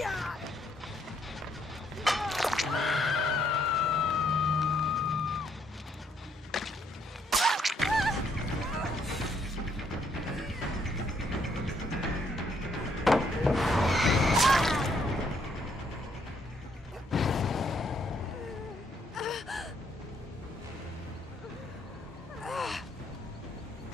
呀！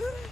Woo!